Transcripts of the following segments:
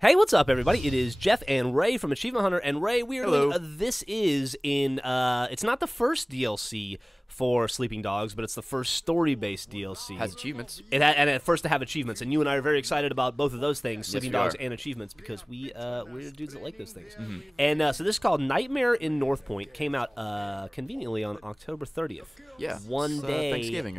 Hey, what's up, everybody? It is Geoff and Ray from Achievement Hunter, and Ray, we are Hello. doing, uh, this is in. Uh, it's not the first DLC for Sleeping Dogs, but it's the first story-based DLC. Has achievements. it ha- and at first to have achievements, and you and I are very excited about both of those things, Sleeping Dogs are. and achievements, because we uh, we're dudes that like those things. Mm-hmm. And uh, so this is called Nightmare in North Point. Came out uh, conveniently on October 30th. Yeah, one uh, day Thanksgiving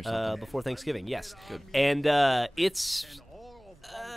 or uh, before Thanksgiving. Yes, Good. and uh, it's. Uh,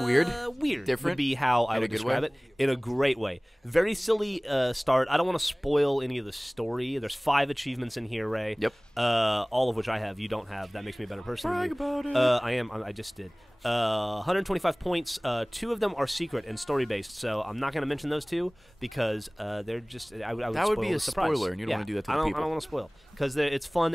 Weird? weird would Different? be how I would describe way? it in a great way. Very silly uh, start. I don't want to spoil any of the story. There's five achievements in here, Ray. Yep. Uh, all of which I have. You don't have. That makes me a better person. Brag about it. Uh, I am. I I just did. Uh, 125 points. Uh, two of them are secret and story based, so I'm not going to mention those two because uh, they're just. I, I would That would be a surprise. spoiler, and you don't Yeah, wanna do that to I don't, people. I don't want to spoil because it's fun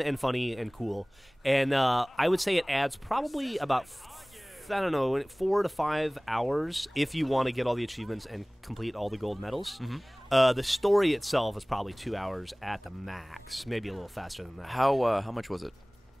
and funny and cool, and uh, I would say it adds probably about. I don't know, four to five hours if you want to get all the achievements and complete all the gold medals. Mm-hmm. Uh, the story itself is probably two hours at the max, maybe a little faster than that. How uh, how much was it?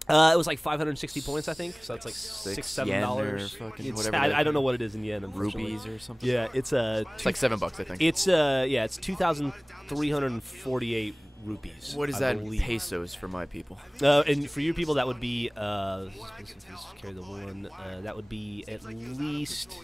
Uh, it was like 560 points, I think. So that's like Six six, seven dollars. fucking whatever I, I don't know what it is in yen. Rupees or something? Yeah, it's uh, It's like seven bucks, I think. it's uh, yeah, it's 2,348 rupees. what is I that in believe. pesos for my people? Uh, and for you people, that would be uh, let's- let's carry the one. Uh, that would be at least.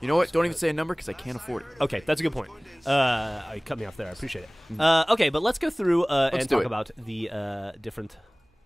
You know what? Don't even say a number because I can't afford it. Okay, that's a good point. Uh, you cut me off there. I appreciate it. Uh, okay, but let's go through uh. Let's and talk it. about the uh, different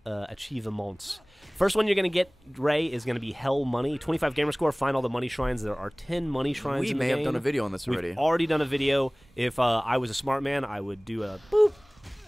uh, achievements. First one you're going to get, Ray, is going to be Hell Money. 25 gamer score, find all the money shrines. There are 10 money shrines We in may the have done a video on this We've already. already done a video. If uh, I was a smart man, I would do a boop,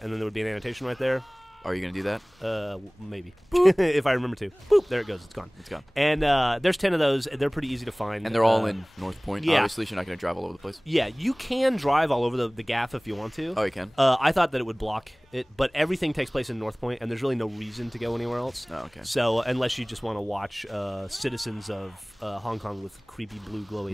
and then there would be an annotation right there. Are you gonna do that? Uh, maybe. if I remember to. Boop, there it goes. It's gone. It's gone. And uh, there's 10 of those. They're pretty easy to find. And they're all Uh, in North Point. yeah. Obviously, you're not gonna drive all over the place. Yeah, you can drive all over the, the gaff if you want to. Oh, you can. Uh, I thought that it would block it, but everything takes place in North Point, and there's really no reason to go anywhere else. Oh, okay. So unless you just want to watch uh, citizens of uh, Hong Kong with creepy blue glowy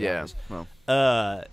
Yeah. eyes. Well, Uh,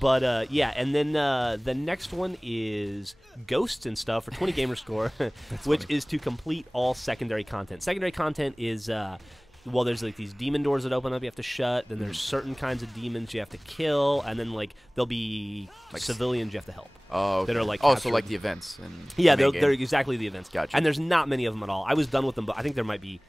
but uh, yeah, and then uh, the next one is ghosts and stuff for 20 gamer score, which is to complete all secondary content. Secondary content is. Uh, well, there's like these demon doors that open up you have to shut. Then there's certain kinds of demons you have to kill, and then like there'll be Like civilians you have to help. oh, That are, okay. like, oh, so like the events and Yeah, the they're, they're exactly the events. Gotcha. And there's not many of them at all. I was done with them, but I think there might be,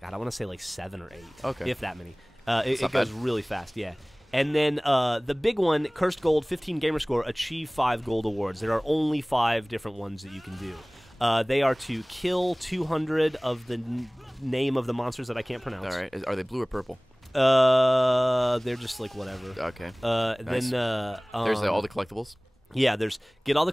God, I want to say like seven or eight. Okay. If that many. Uh, it it goes really fast, yeah. And then uh, the big one, Cursed Gold, 15 gamer score, achieve five gold awards. There are only five different ones that you can do. Uh, they are to kill 200 of the n- name of the monsters that I can't pronounce. All right. Is, are they blue or purple? Uh, they're just like whatever. Okay. Uh, Nice. Then uh, There's uh, um, all the collectibles. yeah, there's get all the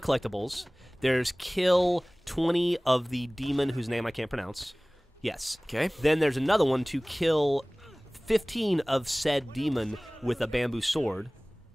collectibles. There's kill 20 of the demon whose name I can't pronounce. Yes. Okay. Then there's another one to kill 15 of said demon with a bamboo sword.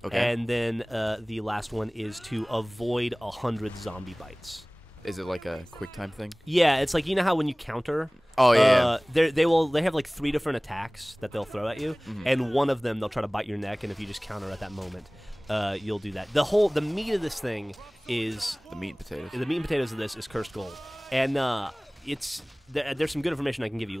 Okay. And then uh, the last one is to avoid 100 zombie bites. Is it like a quick time thing? Yeah, it's like you know how when you counter. Oh, yeah. Uh, they they will they have like three different attacks that they'll throw at you, Mm-hmm. and one of them they'll try to bite your neck, and if you just counter at that moment, uh, you'll do that. The whole the meat of this thing is The meat and potatoes. the meat and potatoes of this is cursed gold, and uh, it's there, there's some good information I can give you.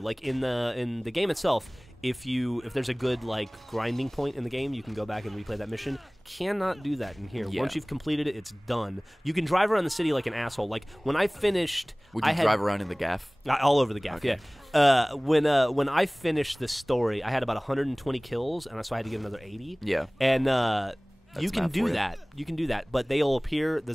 Like in the in the game itself, if you if there's a good like grinding point in the game, you can go back and replay that mission. Cannot do that in here. Yeah. Once you've completed it, it's done. You can drive around the city like an asshole. Like when I finished, Would I had, drive around in the gaff? all over the gaff. Okay. Yeah. Uh, when uh, when I finished the story, I had about 120 kills, and so I had to get another 80. Yeah. And uh, you can do you. that. You can do that, but they'll appear. The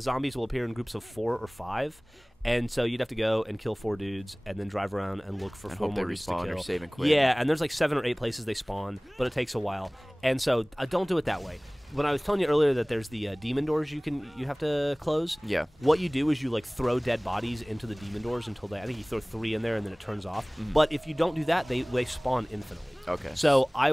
zombies will appear in groups of four or five, and so you'd have to go and kill four dudes, and then drive around and look for And four more dudes to respawn or kill. save and quit. Yeah, and there's like seven or eight places they spawn, but it takes a while, and so uh, don't do it that way. When I was telling you earlier that there's the uh, demon doors you can you have to close. Yeah. What you do is you like throw dead bodies into the demon doors until they. I think you throw three in there and then it turns off. But if you don't do that, they they spawn infinitely. Mm-hmm. Okay. So I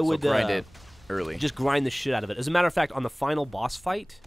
would so grind uh, it early. just grind the shit out of it. As a matter of fact, on the final boss fight,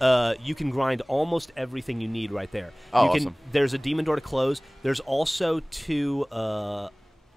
uh, you can grind almost everything you need right there. Oh, you can, awesome. There's a demon door to close. There's also two uh,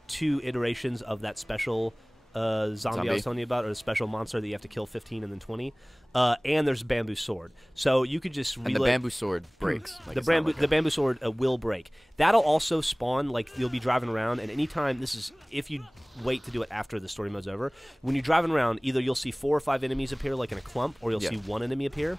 two iterations of that special uh, zombie, I was telling you about, or the special monster that you have to kill 15 and then 20. Uh, and there's a bamboo sword, so you could just And the bamboo sword breaks. Like, the bamboo like the bamboo sword uh, will break. That'll also spawn like you'll be driving around, and anytime this is if you wait to do it after the story mode's over. When you're driving around, either you'll see four or five enemies appear like in a clump, or you'll Yeah. see one enemy appear.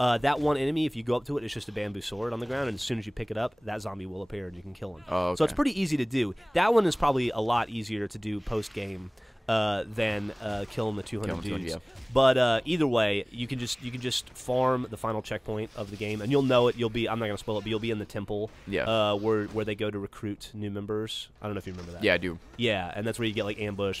Uh, that one enemy, if you go up to it, it's just a bamboo sword on the ground, and as soon as you pick it up, that zombie will appear and you can kill him. Oh, So it's pretty easy to do. That one is probably a lot easier to do post game uh, than uh, killing the 200 Killing the 200, dudes. yeah. But uh, either way, you can just you can just farm the final checkpoint of the game, and you'll know it. You'll be I'm not gonna spoil it, but you'll be in the temple, Yeah. uh, where where they go to recruit new members. I don't know if you remember that. Yeah, I do. Yeah, and that's where you get like ambush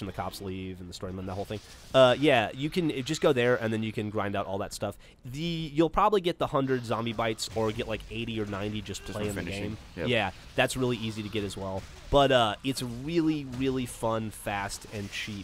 and the cops leave and the story and that whole thing. Uh, yeah, you can just go there and then you can grind out all that stuff. The you'll probably get the hundred zombie bites or get like eighty or ninety just, Just playing the game. Yep. Yeah, that's really easy to get as well. But uh, it's really really fun, fast, and cheap.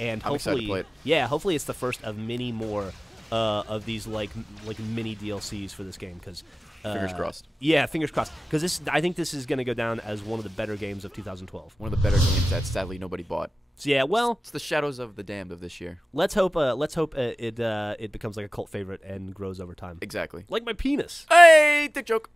And I'm hopefully, to play it. yeah, hopefully it's the first of many more uh, of these like like mini DLCs for this game because. Fingers uh, crossed. Yeah, fingers crossed. Because this, I think this is going to go down as one of the better games of 2012. One of the better games that sadly nobody bought. So yeah, well, It's the Shadows of the Damned of this year. let's hope. Uh, let's hope uh, it uh, it becomes like a cult favorite and grows over time. Exactly. Like my penis. Hey, dick joke.